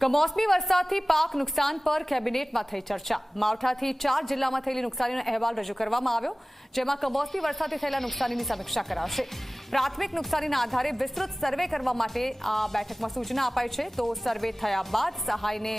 કમોસમી વરસાદથી પાક નુકસાન પર કેબિનેટમાં થઈ ચર્ચા. માવઠાથી ચાર જિલ્લામાં થયેલી નુકસાનીનો અહેવાલ રજૂ કરવામાં આવ્યો, જેમાં કમોસમી વરસાદથી થયેલા નુકસાનીની સમીક્ષા કરાશે. પ્રાથમિક નુકસાનીના આધારે વિસ્તૃત સર્વે કરવા માટે આ બેઠકમાં સૂચના અપાઈ છે, તો સર્વે થયા બાદ સહાયને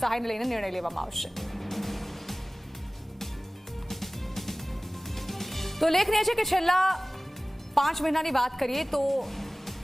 સહાયને લઈને નિર્ણય લેવામાં આવશે. તો ઉલ્લેખનીય છે કે છેલ્લા પાંચ મહિનાની વાત કરીએ તો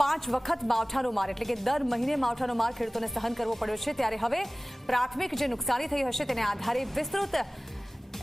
પાંચ વખત માવઠાનો માર, એટલે કે દર મહિને માવઠાનો માર ખેડૂતોને સહન કરવો પડ્યો છે. ત્યારે હવે પ્રાથમિક જે નુકસાની થઈ હશે તેને આધારે વિસ્તૃત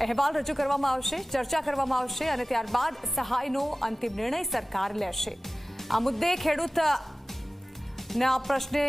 અહેવાલ રજૂ કરવામાં આવશે, ચર્ચા કરવામાં આવશે અને ત્યારબાદ સહાયનો અંતિમ નિર્ણય સરકાર લેશે. આ મુદ્દે ખેડૂત ના પ્રશ્ને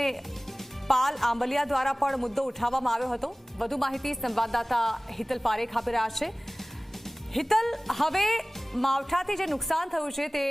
પાલ આંબલિયા દ્વારા પણ મુદ્દો ઉઠાવવામાં આવ્યો હતો. વધુ માહિતી સંવાદદાતા હિતલ પારેખ આપી રહ્યા છે. હિતલ, હવે માવઠાથી જે નુકસાન થયું છે તે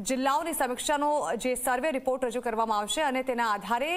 જિલ્લાઓની સમીક્ષાનો જે સર્વે રિપોર્ટ રજૂ કરવામાં આવશે અને તેના આધારે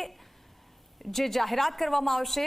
જે જાહેરાત કરવામાં આવશે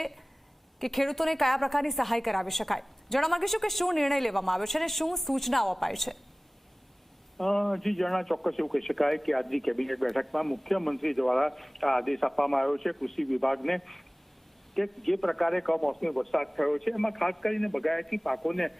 કે ખેડૂતોને કયા પ્રકારની સહાય કરાવી શકાય. જણાવવા માગીશું કે શું નિર્ણય લેવામાં આવ્યો છે અને શું સૂચનાઓ અપાય છે? જી જણા ચોક્કસ એવું કહી શકાય કે આજની કેબિનેટ બેઠકમાં મુખ્યમંત્રી દ્વારા આદેશ આપવામાં આવ્યો છે. કૃષિ વિભાગને કે જે પ્રકારે કમોસમી વરસાદ થયો છે, એમાં ખાસ કરીને બગાયતી પાકોને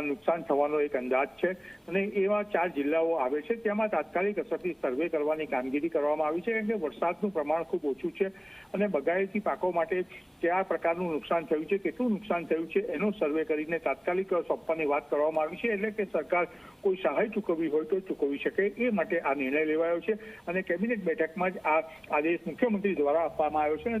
નુકસાન થવાનો એક અંદાજ છે. અને એવા ચાર જિલ્લાઓ આવે છે, તેમાં તાત્કાલિક અસરથી સર્વે કરવાની કામગીરી કરવામાં આવી છે કેમ કે વરસાદનું પ્રમાણ ખૂબ ઓછું છે અને બગાયતી પાકો માટે કયા પ્રકારનું નુકસાન થયું છે. કેટલું નુકસાન થયું છે એનો સર્વે કરીને તાત્કાલિક સોંપવાની વાત કરવામાં આવી છે. એટલે કે સરકાર કોઈ સહાય ચૂકવવી હોય તો ચૂકવી શકે એ માટે આ નિર્ણય લેવાયો છે અને કેબિનેટ બેઠકમાં જ આ આદેશ મુખ્યમંત્રી દ્વારા આપવામાં આવ્યો છે અને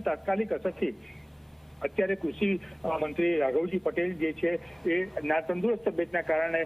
તાત્કાલિક અસરથી અત્યારે કૃષિ મંત્રી રાઘવજી પટેલ જે છે, એ ના તંદુરસ્ત તબિયતના કારણે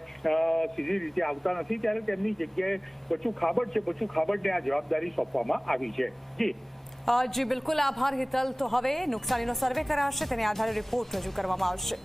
સીધી રીતે આવતા નથી, ત્યારે તેમની જગ્યાએ બચુ ખાબડ છે, બચુ ખાબડને આ જવાબદારી સોંપવામાં આવી છે. જી. જી, બિલકુલ આભાર હિતલ. તો હવે નુકસાનીનો સર્વે કરાશે, તેને આધારે રિપોર્ટ રજૂ કરવામાં આવશે.